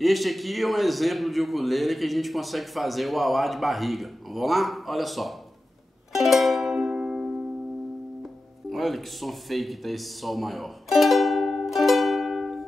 Este aqui é um exemplo de ukulele que a gente consegue fazer o auá de barriga. Vamos lá? Olha só. Olha que som feio que tá esse sol maior.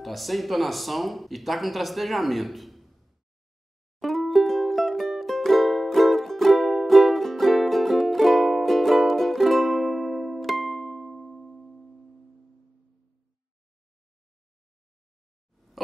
Tá sem entonação e tá com trastejamento.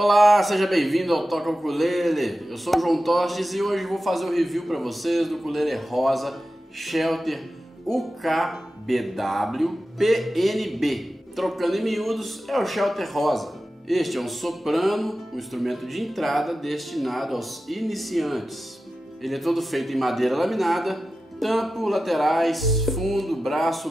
Olá, seja bem-vindo ao Toca Ukulele. Eu sou o João Tostes e hoje vou fazer o um review para vocês do ukulele rosa Shelter UKBW PNB. Trocando em miúdos, é o Shelter rosa. Este é um soprano, um instrumento de entrada destinado aos iniciantes. Ele é todo feito em madeira laminada, tampo, laterais, fundo, braço,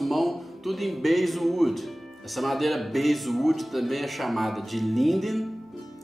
mão, tudo em basswood. Essa madeira basswood também é chamada de linden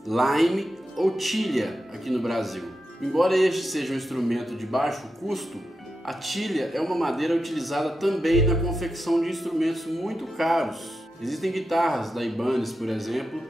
lime ou tilha aqui no Brasil. Embora este seja um instrumento de baixo custo, a tilha é uma madeira utilizada também na confecção de instrumentos muito caros. Existem guitarras da Ibanez, por exemplo,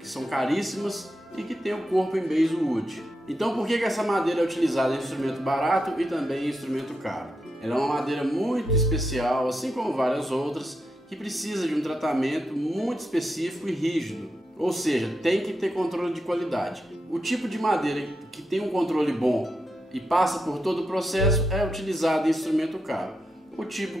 que são caríssimas e que têm o corpo em basswood. Então por que essa madeira é utilizada em instrumento barato e também em instrumento caro? Ela é uma madeira muito especial, assim como várias outras, que precisa de um tratamento muito específico e rígido ou seja, tem que ter controle de qualidade. O tipo de madeira que tem um controle bom e passa por todo o processo é utilizado em instrumento caro. O tipo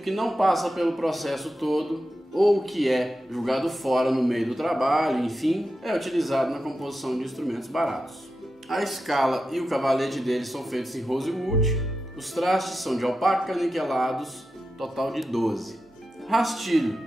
que não passa pelo processo todo ou que é jogado fora no meio do trabalho, enfim, é utilizado na composição de instrumentos baratos. A escala e o cavalete deles são feitos em rosewood. Os trastes são de alpaca niquelados, total de 12. Rastilho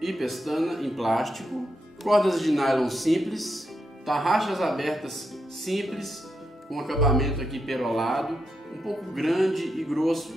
e pestana em plástico, cordas de nylon simples, tarraxas abertas simples, com acabamento aqui perolado, um pouco grande e grosso,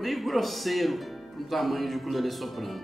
meio grosseiro para o tamanho de ukulele soprano.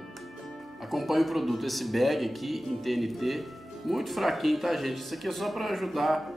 Acompanhe o produto, esse bag aqui em TNT, muito fraquinho, tá gente? Isso aqui é só para ajudar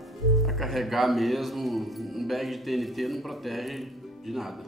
a carregar mesmo, um bag de TNT não protege de nada.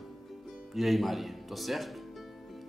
E aí Maria, tô certo?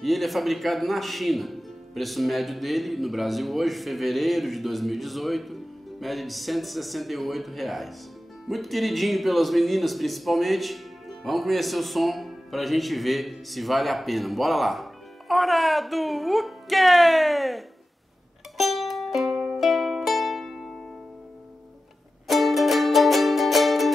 E ele é fabricado na China, Preço médio dele no Brasil hoje, fevereiro de 2018, média de 168 reais. Muito queridinho pelas meninas principalmente. Vamos conhecer o som para a gente ver se vale a pena. Bora lá! Hora do o quê?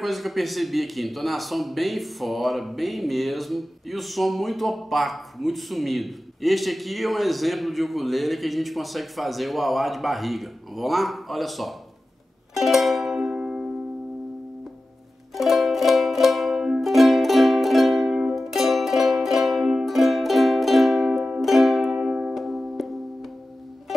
Coisa que eu percebi aqui, entonação bem fora, bem mesmo, e o som muito opaco, muito sumido. Este aqui é um exemplo de ukulele que a gente consegue fazer o auá de barriga. Vamos lá? Olha só.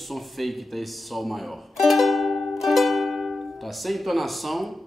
Som que tá esse sol maior. Tá sem entonação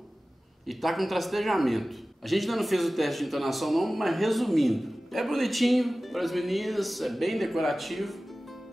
e tá com trastejamento. A gente ainda não fez o teste de entonação não, mas resumindo, é bonitinho para as meninas, é bem decorativo,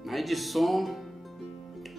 mas de som.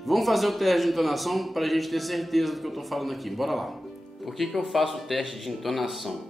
Vamos fazer o teste de entonação para a gente ter certeza do que eu estou falando aqui. Bora lá. Por que, que eu faço o teste de entonação?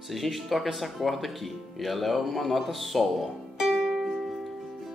Se a gente toca essa corda aqui, e ela é uma nota sol, ó.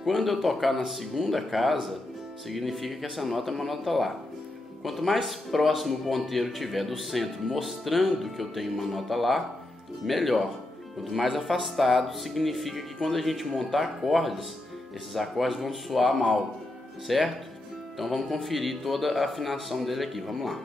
Quando eu tocar na segunda casa, significa que essa nota é uma nota lá. Quanto mais próximo o ponteiro tiver do centro, mostrando que eu tenho uma nota lá, melhor. Quanto mais afastado, significa que quando a gente montar acordes, esses acordes vão soar mal, certo? Então vamos conferir toda a afinação dele aqui. Vamos lá.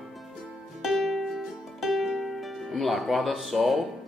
Vamos lá, corda Sol.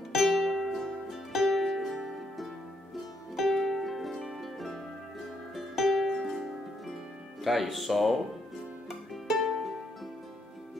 Tá aí, Sol.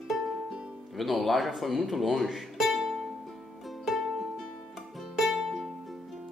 Tá vendo? O Lá já foi muito longe.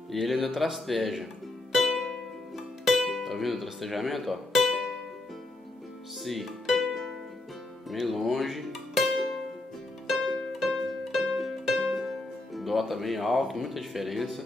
E ele ainda trasteja. Tá vendo o trastejamento, ó? Si. Bem longe. Dó também alto, muita diferença.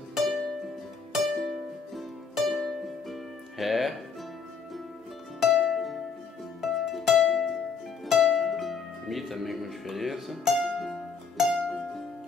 Ré. Diferença.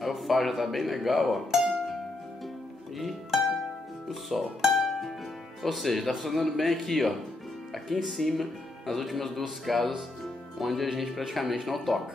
Aí o Fá já tá bem legal, ó. E o Sol. Ou seja, tá funcionando bem aqui, ó. Aqui em cima, nas últimas duas casas, onde a gente praticamente não toca.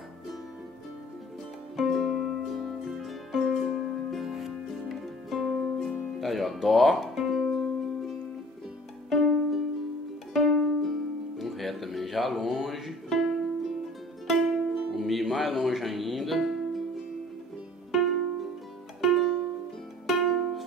Ainda.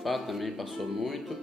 Fá também passou muito.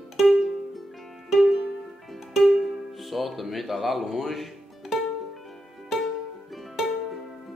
Sol também está lá longe.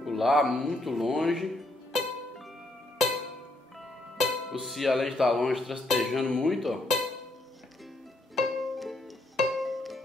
O Lá muito longe. O Si além de estar longe, trastejando muito, ó.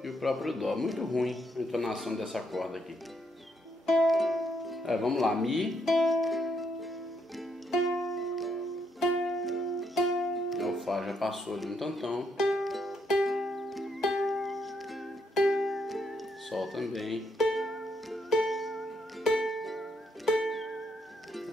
E o próprio Dó. Muito ruim a entonação dessa corda aqui. É, vamos lá, Mi. É, o Fá já passou ali um tantão. Sol também.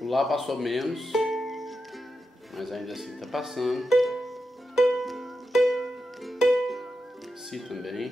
O Lá passou menos, mas ainda assim tá passando. Si também.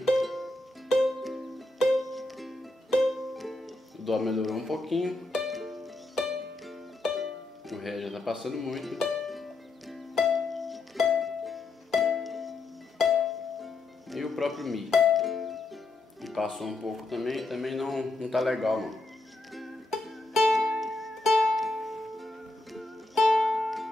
Dó melhorou um pouquinho. O Ré já tá passando muito. E o próprio Mi. E passou um pouco também, também não, não tá legal não.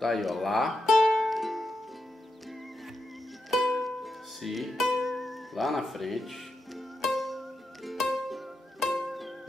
Tá aí, ó, Lá. Si. Lá na frente.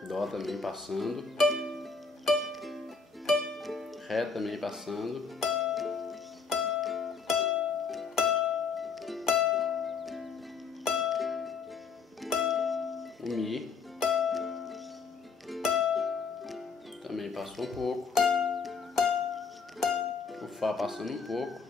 Dó também passando. Ré também passando. O Mi. Também passou um pouco. O Fá passando um pouco.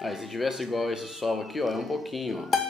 Aí se tivesse igual esse Sol aqui, ó, é um pouquinho, ó.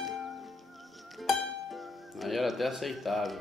Aí era até aceitável.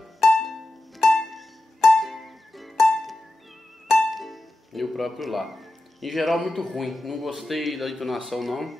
E o próprio Lá. Em geral, muito ruim. Não gostei da entonação, não.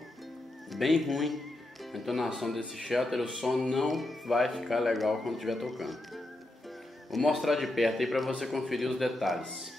Bem ruim. A entonação desse shelter, o som não vai ficar legal quando estiver tocando. Vou mostrar de perto aí para você conferir os detalhes.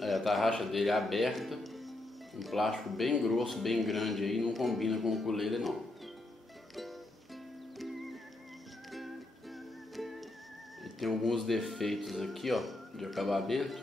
É, a tarraxa dele é aberta, um plástico bem grosso, bem grande aí, não combina com o ukulele não. Ele tem alguns defeitos aqui, ó, de acabamento.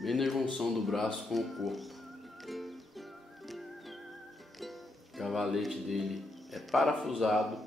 Bem na junção do braço com o corpo. O cavalete dele é parafusado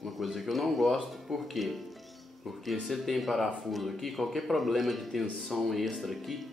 Uma coisa que eu não gosto, por quê? Porque se tem parafuso aqui, qualquer problema de tensão extra aqui,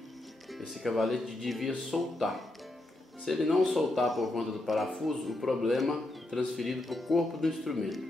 esse cavalete devia soltar. Se ele não soltar por conta do parafuso, o problema é transferido para o corpo do instrumento.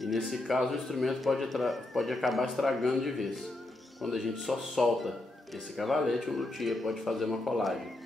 E nesse caso o instrumento pode, pode acabar estragando de vez. Quando a gente só solta esse cavalete, o luthier pode fazer uma colagem.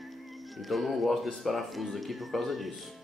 Então não gosto desse parafuso aqui por causa disso.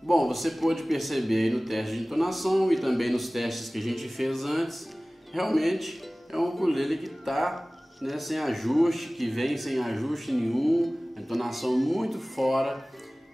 Bom, você pode perceber no teste de entonação e também nos testes que a gente fez antes, realmente é um ukulele que está né, sem ajuste, que vem sem ajuste nenhum, entonação muito fora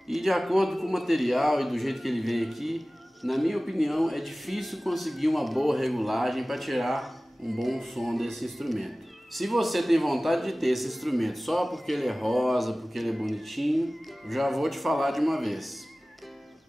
e de acordo com o material e do jeito que ele vem aqui, na minha opinião é difícil conseguir uma boa regulagem para tirar um bom som desse instrumento. Se você tem vontade de ter esse instrumento só porque ele é rosa, porque ele é bonitinho, já vou te falar de uma vez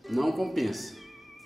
não compensa.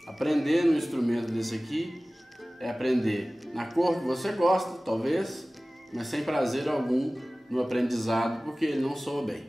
Aprender no instrumento desse aqui é aprender na cor que você gosta, talvez, mas sem prazer algum no aprendizado, porque ele não soa bem.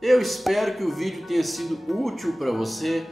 Eu espero que o vídeo tenha sido útil para você.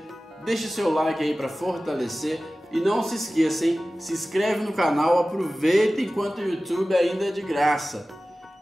Deixe seu like aí para fortalecer e não se esqueça, hein? Se inscreve no canal, aproveita enquanto o YouTube ainda é de graça.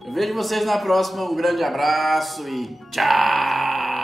Eu vejo vocês na próxima, um grande abraço e tchau!